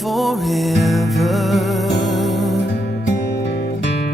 forever.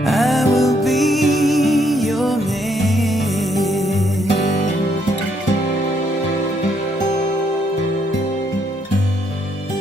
I will be your man.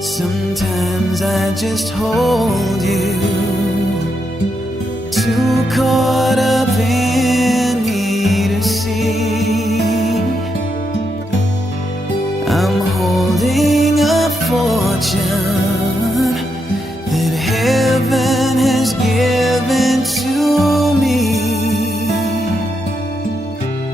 Sometimes I just hold.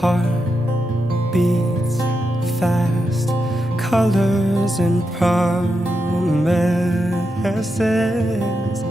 Heart beats fast, colors and promises.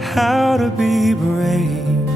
How to be brave?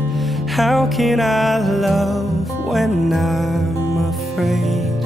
How can I love when I'm afraid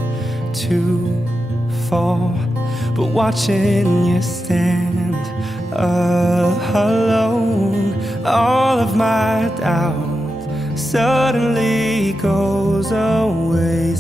to fall? But watching you stand uh, alone, all of my doubt suddenly goes away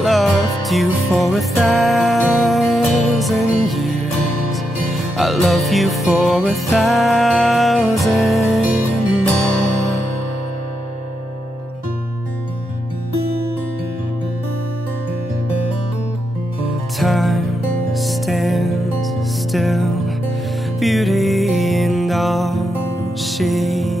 beauty in all she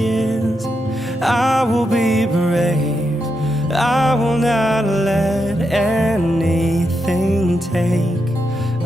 is. I will be brave, I will not let anything take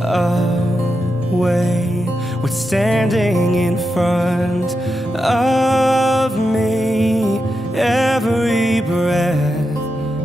away what's standing in front of me. Every breath,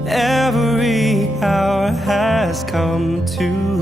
every hour has come to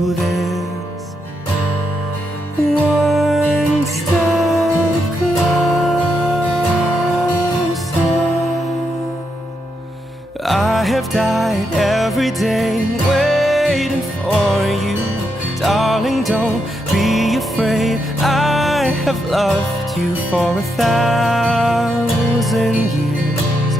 have loved you for a thousand years.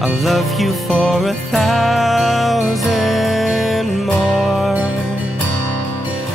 I'll love you for a thousand more.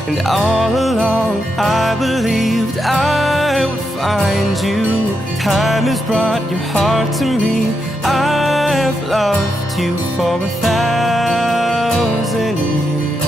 And all along I believed I would find you. Time has brought your heart to me. I have loved you for a thousand years.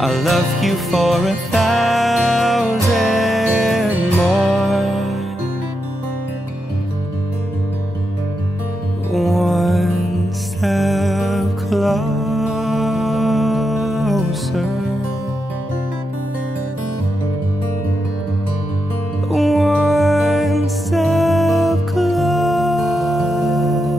I love you for a thousand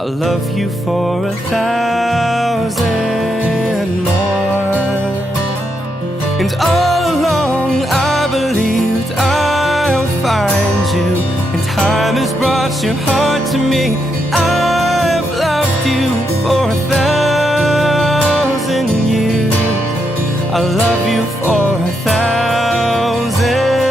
I'll love you for a thousand more. And all along I believed I'll find you. And time has brought your heart to me. I've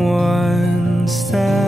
One step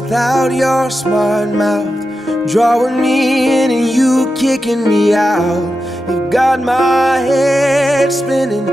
without your smart mouth? Drawing me in and you kicking me out. You got my head spinning,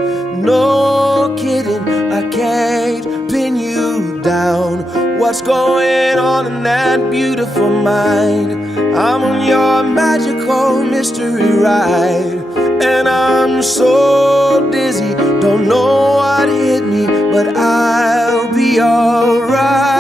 no kidding. I can't pin you down. What's going on in that beautiful mind? I'm on your magical mystery ride, and I'm so dizzy, don't know what hit me, but I'll be alright.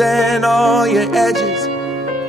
And all your edges,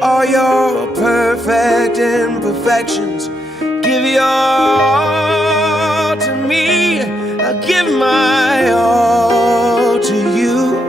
all your perfect imperfections. Give your all to me. I'll give my all to you.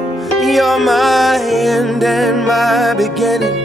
You're my end and my beginning.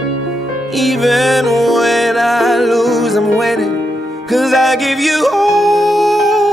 Even when I lose, I'm winning. Cause I give you all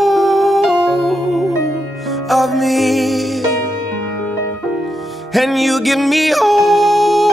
of me. And you give me all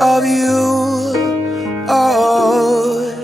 of you. Oh.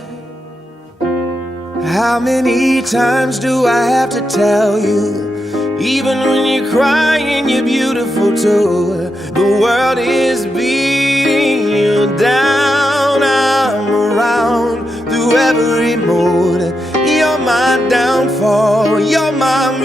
How many times do I have to tell you? Even when you're crying, you're beautiful too. The world is beating you down. I'm around through every mood. You're my downfall, you're my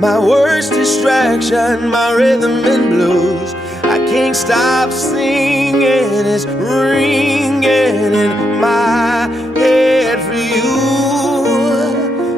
my worst distraction, my rhythm and blues. I can't stop singing, it's ringing in my head for you.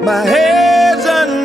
My head's underwater,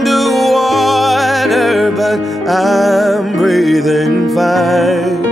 but I'm breathing fine.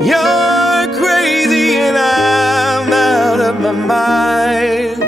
You're crazy and I'm out of my mind.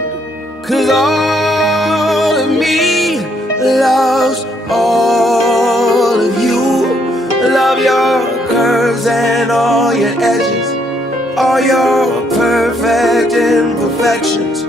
Cause all and all your edges, all your perfect imperfections.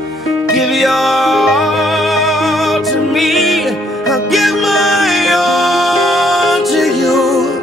Give your all to me. I'll give my all to you.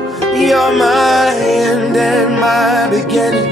You're my end and my beginning.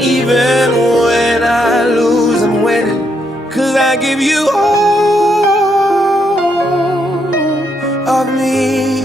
Even when I lose, I'm winning. Cause I give you all of me.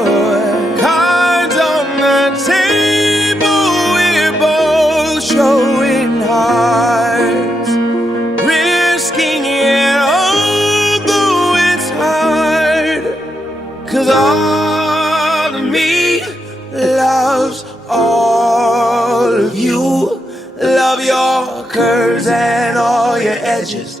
Curves and all your edges,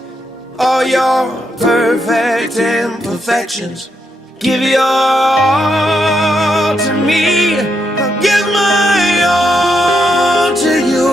all your perfect imperfections. Give your all to me. I'll give my all to you.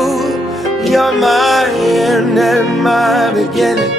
You're my end and my beginning.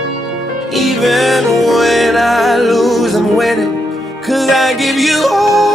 Even when I lose, I'm winning. Cause I give you all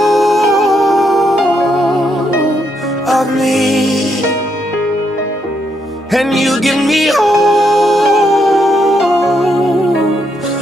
And you give me all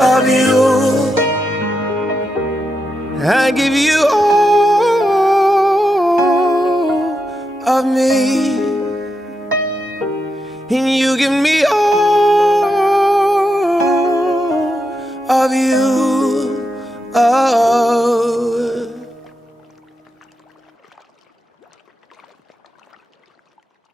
of you. I give you